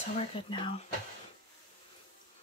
so we're good now.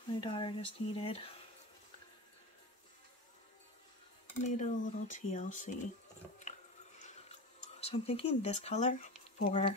My daughter just needed needed a little TLC. So I'm thinking this color for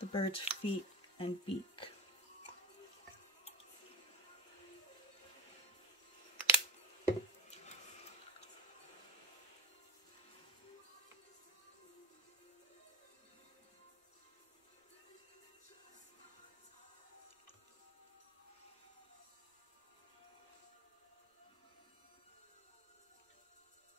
the bird's feet and beak.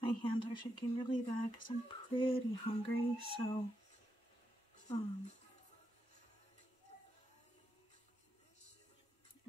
My hands are shaking really bad because I'm pretty hungry, so um,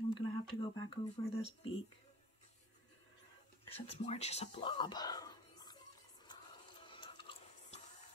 I'm gonna have to go back over this beak because it's more just a blob.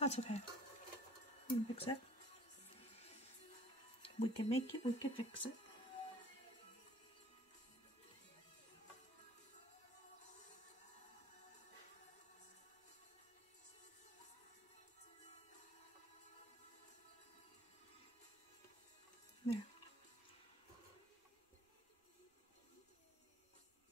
That's okay. We can fix it. We can make it, we can fix it.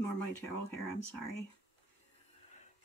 Ignore my towel hair, I'm sorry.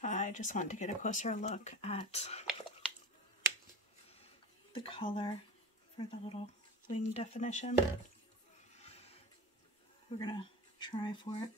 I just want to get a closer look at the color for the little wing definition. We're gonna try for it.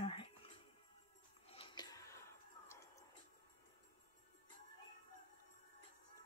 All right.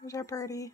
There's our birdie.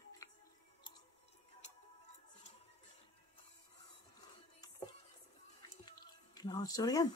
Now let's do it again.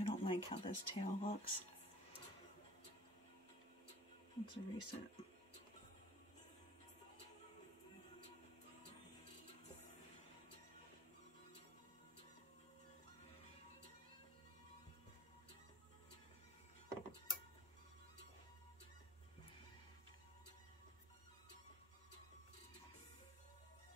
I don't like how this tail looks. Let's erase it.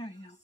There you go.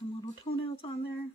Some little toenails on there.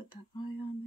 Put that eye on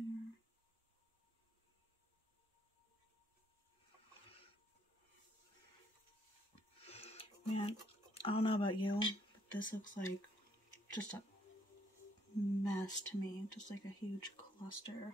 there. Man, I don't know about you, but this looks like just a mess to me, just like a huge cluster.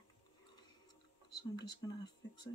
So I'm just gonna fix it.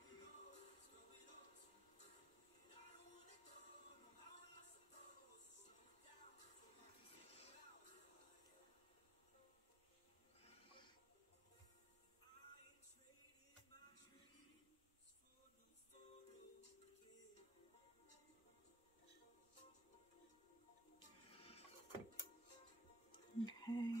Okay,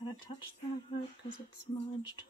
gotta touch that hood because it's smudged.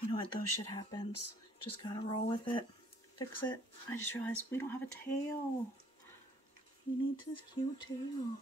You know what, those shit happens. Just gotta roll with it, fix it. I just realized we don't have a tail. He needs his cute tail.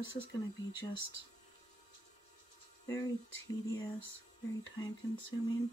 This is going to be just very tedious, very time consuming.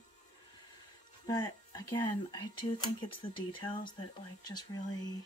But again, I do think it's the details that like just really,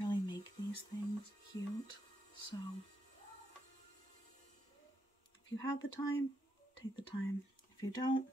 really make these things cute. So if you have the time, take the time. If you don't,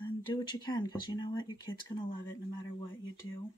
then do what you can because you know what? Your kid's going to love it no matter what you do.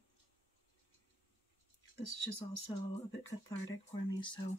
This is just also a bit cathartic for me, so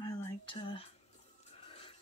I like to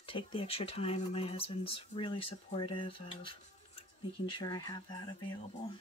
take the extra time, and my husband's really supportive of making sure I have that available.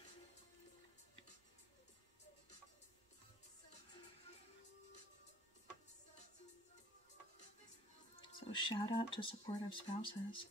So shout out to supportive spouses.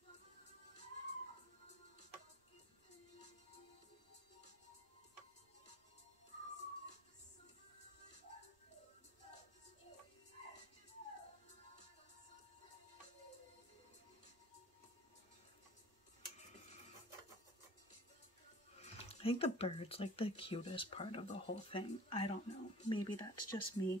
Think the bird's like the cutest part of the whole thing. I don't know. Maybe that's just me.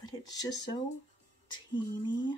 But it's just so teeny.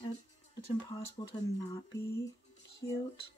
It, it's impossible to not be cute.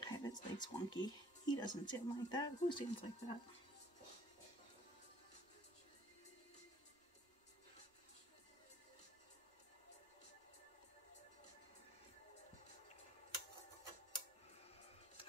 Okay, that's like wonky. He doesn't stand like that. Who stands like that?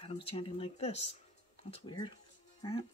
Adam's chanting like this. That's weird, right?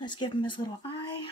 Let's give him his little eye.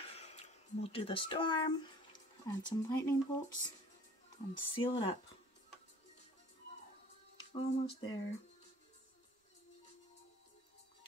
We'll do the storm, add some lightning bolts, and seal it up. Almost there.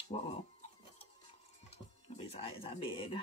Whoa. His eye is that big.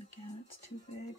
Again, it's too big.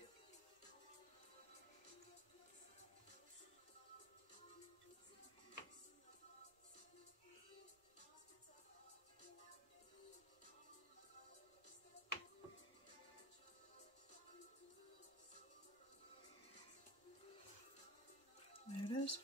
There it is.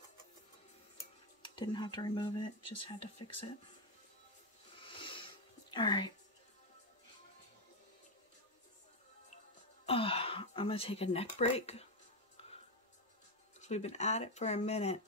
Didn't have to remove it, just had to fix it. All right. Oh, I'm gonna take a neck break. So we've been at it for a minute.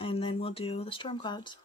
And then we'll do the storm clouds.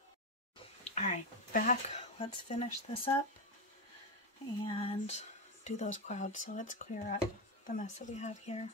All right, back. Let's finish this up and do those clouds. So let's clear up the mess that we have here.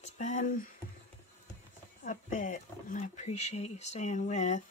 It's been a bit, and I appreciate you staying with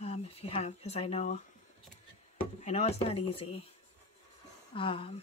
um, if you have, because I know, I know it's not easy. Um,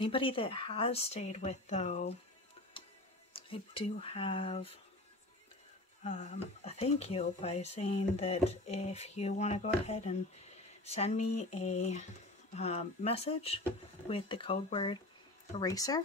anybody that has stayed with, though, I do have um, a thank you by saying that if you want to go ahead and send me a um, message with the code word eraser,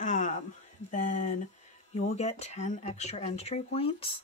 um, then you will get 10 extra entry points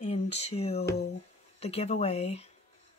into the giveaway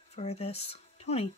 for this Tonie.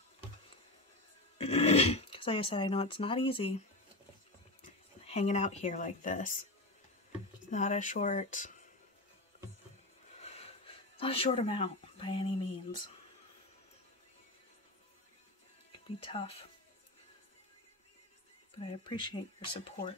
Because like I said, I know it's not easy hanging out here like this. It's not a short, not a short amount by any means. It could be tough. But I appreciate your support.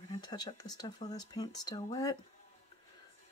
We're going to touch up the stuff while this paint's still wet.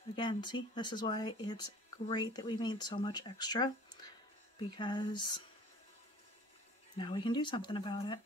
Again, see, this is why it's great that we made so much extra because now we can do something about it.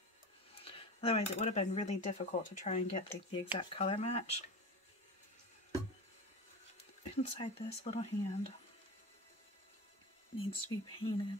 Otherwise, it would have been really difficult to try and get the, the exact color match. Inside this little hand needs to be painted.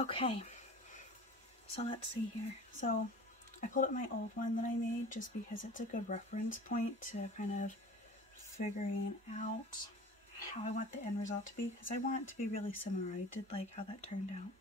Okay, so let's see here. So I pulled up my old one that I made just because it's a good reference point to kind of figuring out how I want the end result to be because I want it to be really similar. I did like how that turned out.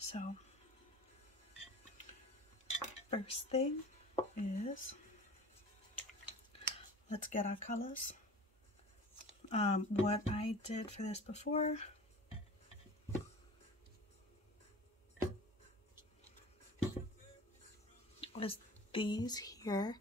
So, first thing is let's get our colors. Um, what I did for this before was these here,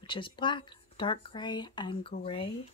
which is black, dark gray, and gray.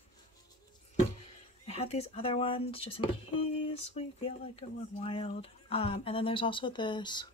I had these other ones just in case we feel like going wild. Um, and then there's also this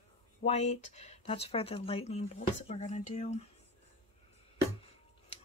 white. That's for the lightning bolts that we're going to do.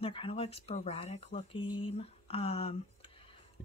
They're kind of like sporadic looking. Um,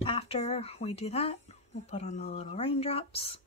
after we do that, we'll put on the little raindrops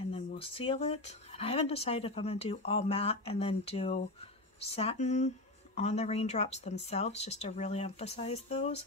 and then we'll seal it. And I haven't decided if I'm going to do all matte and then do satin on the raindrops themselves just to really emphasize those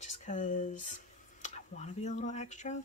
just because I want to be a little extra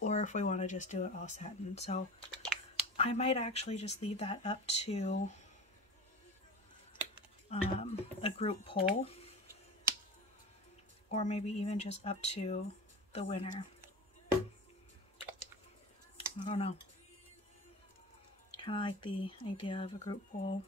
or if we want to just do it all satin. So I might actually just leave that up to um, a group poll or maybe even just up to the winner. I don't know. Kind of like the idea of a group poll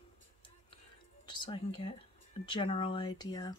just so I can get a general idea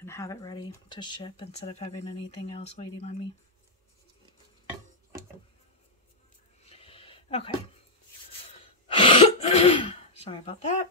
and have it ready to ship instead of having anything else waiting on me. Okay. Sorry about that.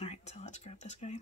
Alright, so let's grab this guy.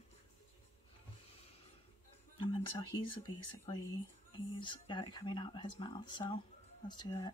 And then so he's basically, he's got it coming out of his mouth. So let's do that.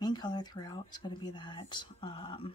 Main color throughout is going to be that, um,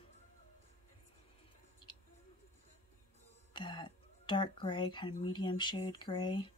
that dark gray, kind of medium shade gray.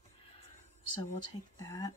So we'll take that.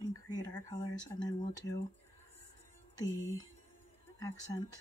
and create our colors and then we'll do the accent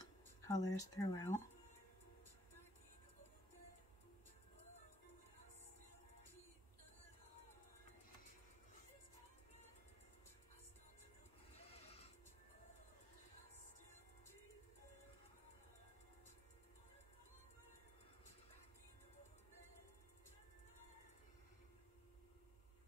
colors throughout.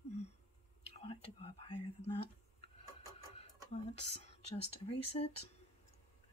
Mm. I want it to go up higher than that. Let's just erase it.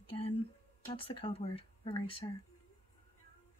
Again, that's the code word, eraser.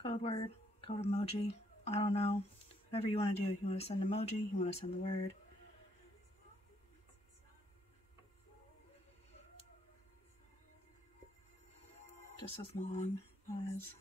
Code word, code emoji, I don't know. Whatever you want to do. You want to send emoji, you want to send the word. Just as long as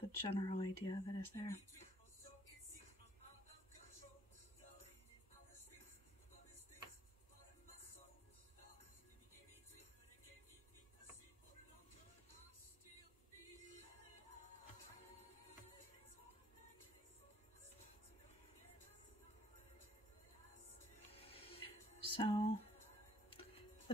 the general idea that is there.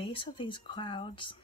Base of these clouds,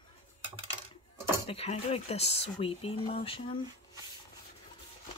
they kind of do like this sweeping motion.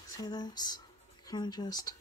See this? Kind of just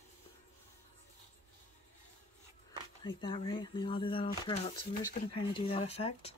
like that, right? And they all do that all throughout. So we're just going to kind of do that effect.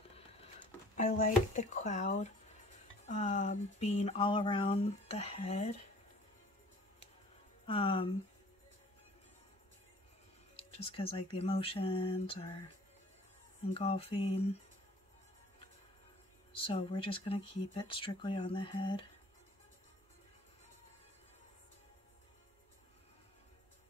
I like the cloud um, being all around the head. Um, just because like the emotions are engulfing. So we're just going to keep it strictly on the head.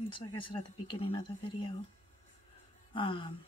And so like I said at the beginning of the video, um,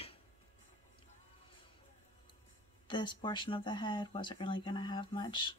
this portion of the head wasn't really going to have much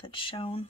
that's shown.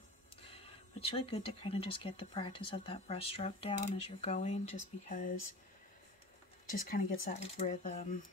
But it's really good to kind of just get the practice of that brush stroke down as you're going, just because it just kind of gets that rhythm.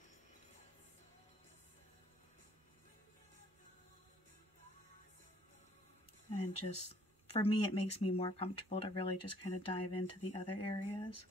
And just for me, it makes me more comfortable to really just kind of dive into the other areas.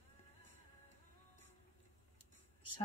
So,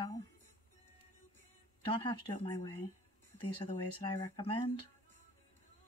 don't have to do it my way. But these are the ways that I recommend,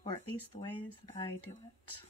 or at least the ways that I do it.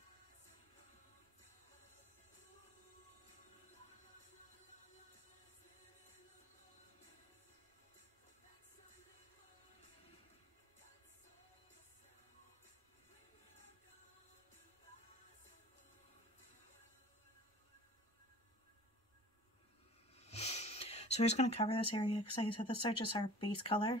So we're just going to cover this area because like I said, this is just our base color.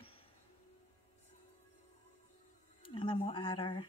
And then we'll add our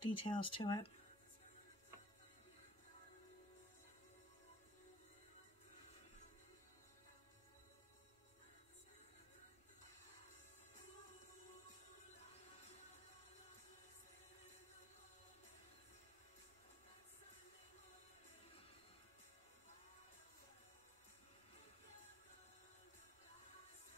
details to it.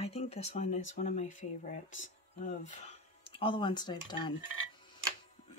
I think this one is one of my favorites of all the ones that I've done.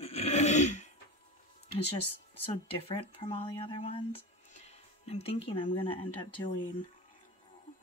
it's just so different from all the other ones. I'm thinking I'm going to end up doing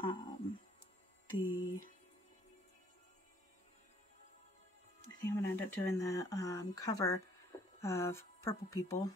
um, the... I think I'm going to end up doing the um, cover of Purple People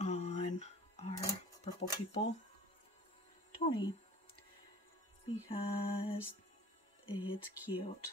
on our Purple People Tonie because it's cute.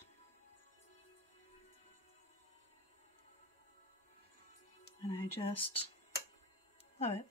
And I just love it.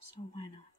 So why not?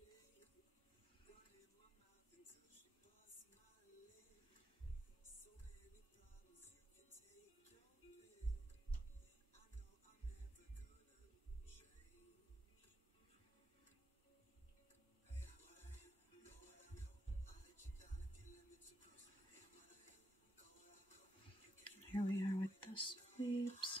The sweeps.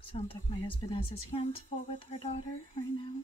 Sounds like my husband has his hands full with our daughter right now.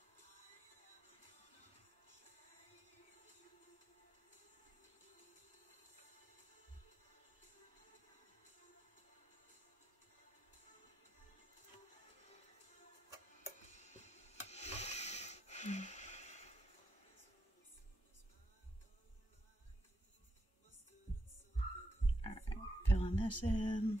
This in.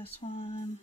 This one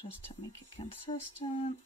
just to make it consistent.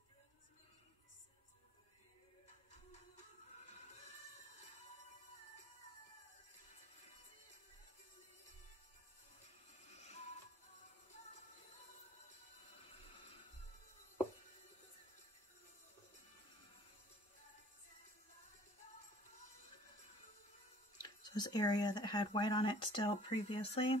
This area that had white on it still previously,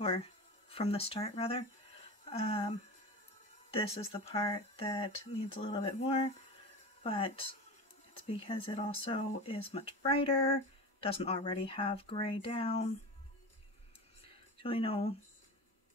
or from the start rather, um, this is the part that needs a little bit more, but it's because it also is much brighter, doesn't already have gray down. There's really no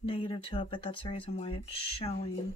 negative to it, but that's the reason why it's showing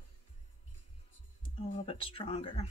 a little bit stronger.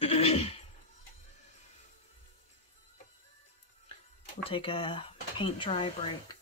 we'll take a paint dry break.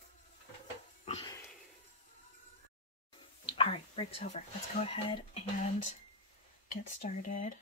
All right, break's over. Let's go ahead and get started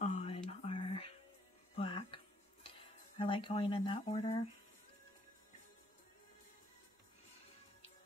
on our black. I like going in that order.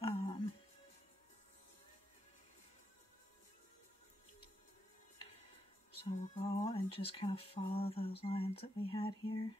Um, so we'll go and just kind of follow those lines that we had here.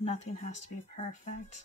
Nothing has to be perfect.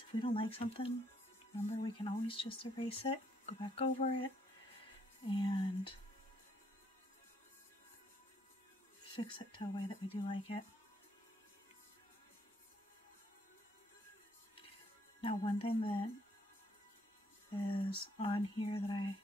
If we don't like something, remember we can always just erase it, go back over it, and fix it to a way that we do like it. Now one thing that is on here that I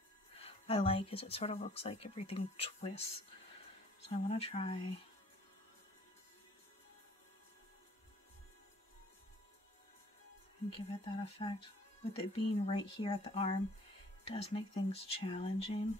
I like is it sort of looks like everything twists. So I want to try and give it that effect. With it being right here at the arm, it does make things challenging.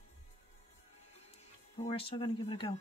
But we're still going to give it a go.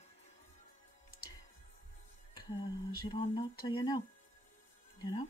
Because you don't know till you know. You know?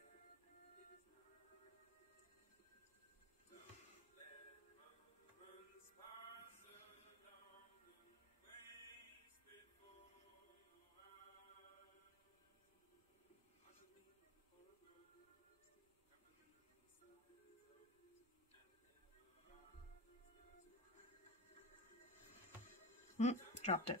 Mm, dropped it.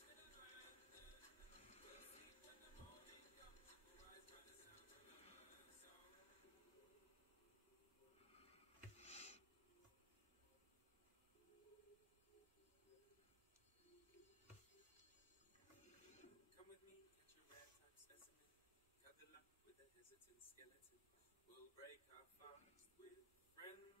Break our fast with friends.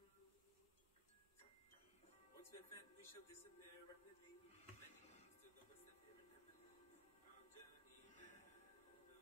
Once we're fed, we shall disappear rapidly. Many miles to the west of here in Emily. Our journey never ends.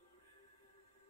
Your sirens sing.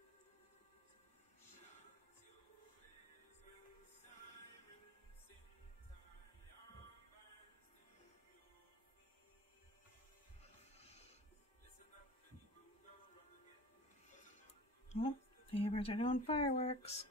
Neighbors are doing fireworks.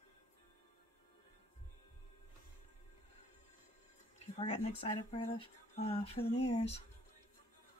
Are getting excited for the uh, for the New Year's.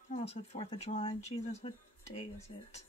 I almost said Fourth of July. Jesus, what day is it?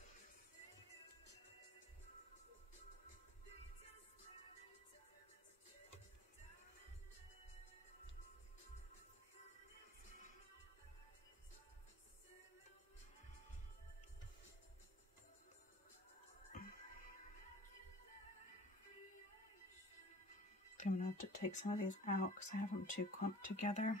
I'm gonna have to take some of these out because I have them too clumped together.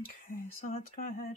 Okay, so let's go ahead.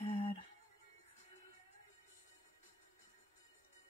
Add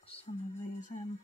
some of these in.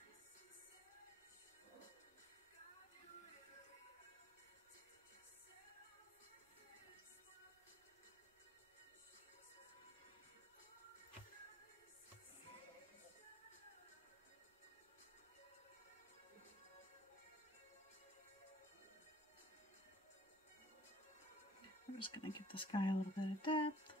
Just going to give this guy a little bit of depth.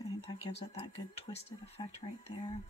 I think that gives it that good twisted effect right there.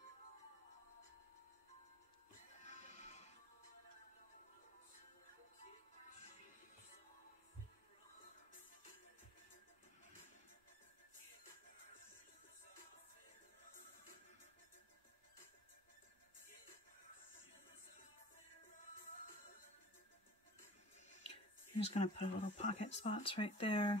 I'm just going to put a little pocket spots right there.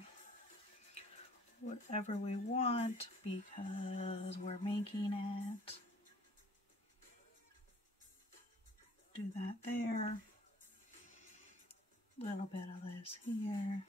Whatever we want because we're making it. Do that there. A Little bit of this here.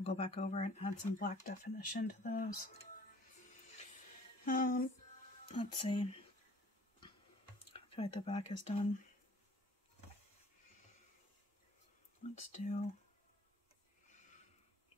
I'll go back over and add some black definition to those. Um, let's see. I feel like the back is done. Let's do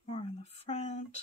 more on the front.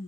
All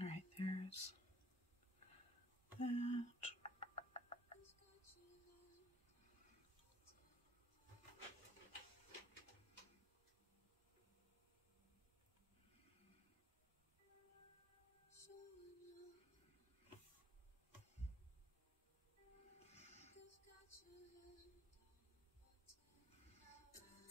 right, there's that.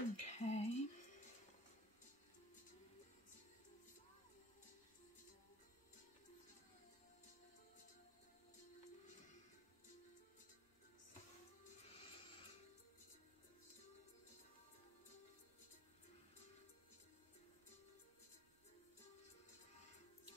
Okay.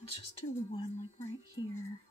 Let's just do the one like right here.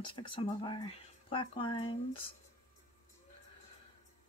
Let's fix some of our black lines,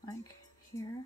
like here.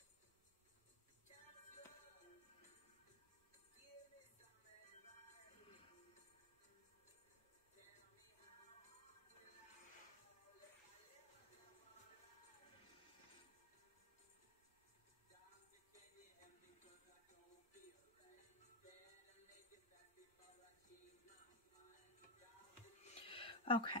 Okay.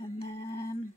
And then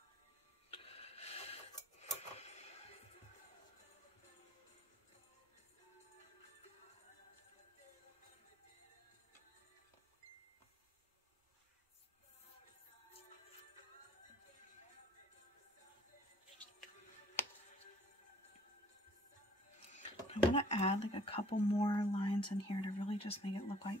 I want to add like a couple more lines in here to really just make it look like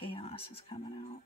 chaos is coming out.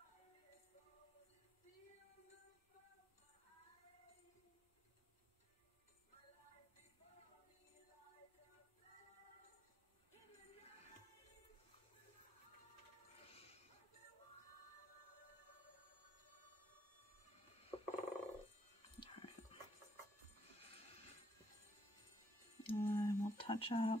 Touch up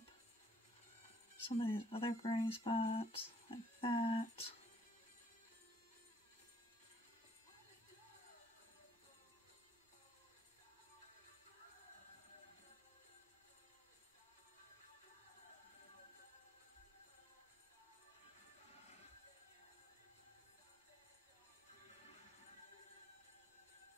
some of these other gray spots like that.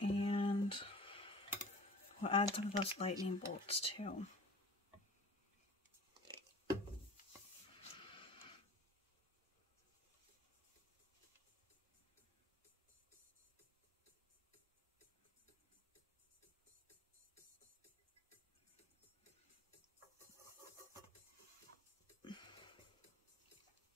And we'll add some of those lightning bolts too.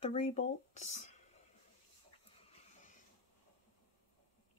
Three bolts.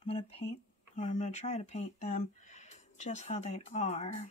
I'm going to paint, or I'm going to try to paint them just how they are.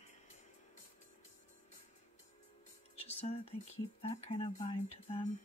Just so that they keep that kind of vibe to them.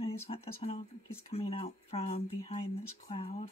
I just want this one like he's coming out from behind this cloud.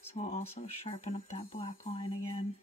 So we'll also sharpen up that black line again.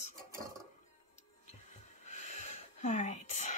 Is. All right.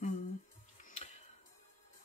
Hmm.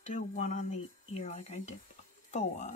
Do one on the ear like I did before.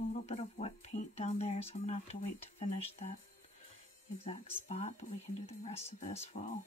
A little bit of wet paint down there, so I'm gonna have to wait to finish that exact spot, but we can do the rest of this while,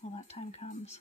while that time comes.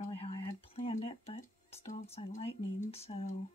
Really how I had planned it, but still looks like lightning, so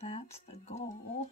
that's the goal.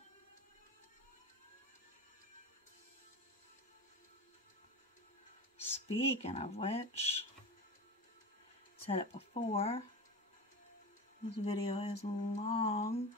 Speaking of which, said it before, this video is long,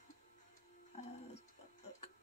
uh,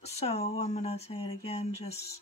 so I'm gonna say it again just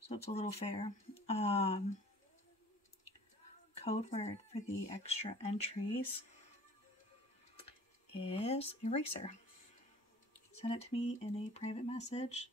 so it's a little fair. Um, code word for the extra entries is eraser. Send it to me in a private message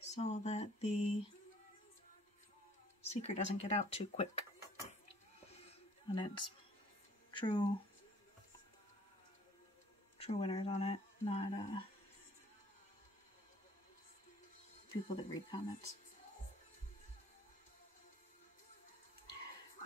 so that the secret doesn't get out too quick. And it's true true winners on it, not uh people that read comments.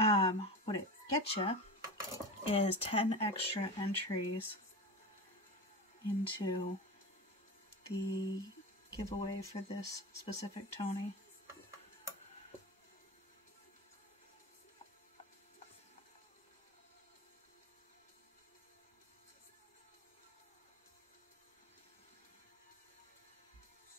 Um, what it gets you is 10 extra entries into the giveaway for this specific Tonie.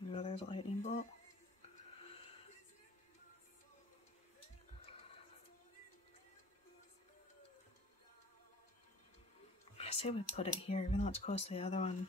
Oh, there's a lightning bolt. I say we put it here, even though it's close to the other one.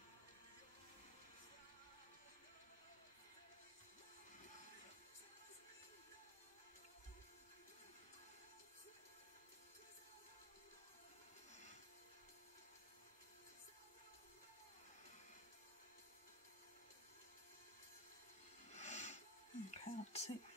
Let's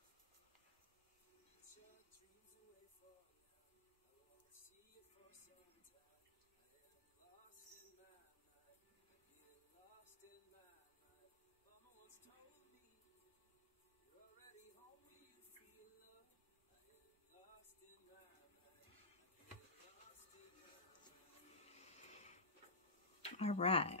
All right.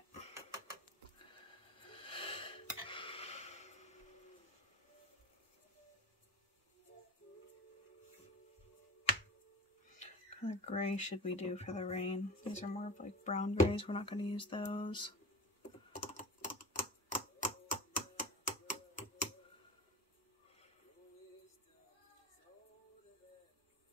What color gray should we do for the rain? These are more of like brown grays. We're not going to use those.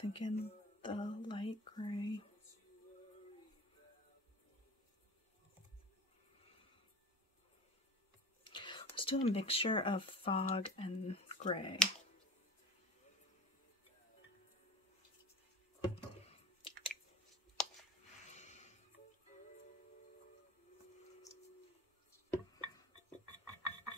Thinking the light gray. Let's do a mixture of fog and gray.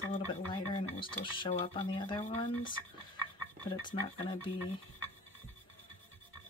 It's a little bit lighter and it will still show up on the other ones, but it's not going to be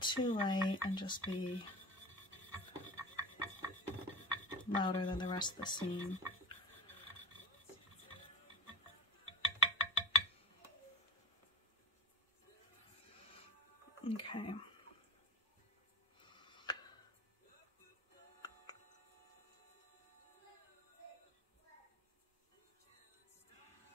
too light and just be louder than the rest of the scene.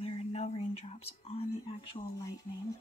There are no raindrops on the actual lightning.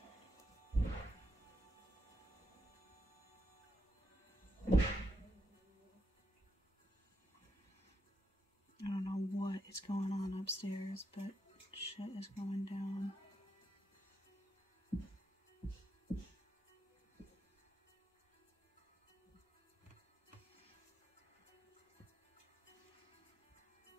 I don't know what is going on upstairs, but shit is going down.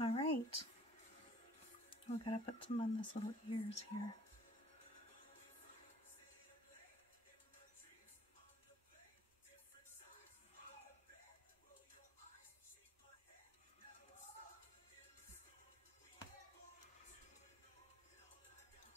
All right. We gotta put some on this little ears here.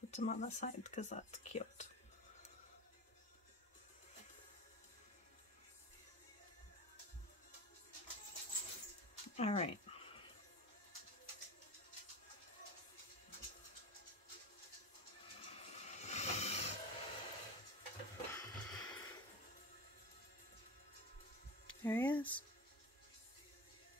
Put some on the side because that's cute. All right.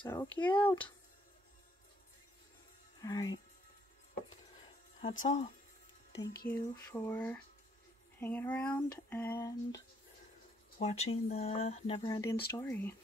So cute. All right. That's all. Thank you for hanging around and watching the never ending story,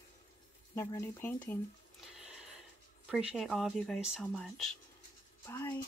never ending painting. Appreciate all of you guys so much. Bye.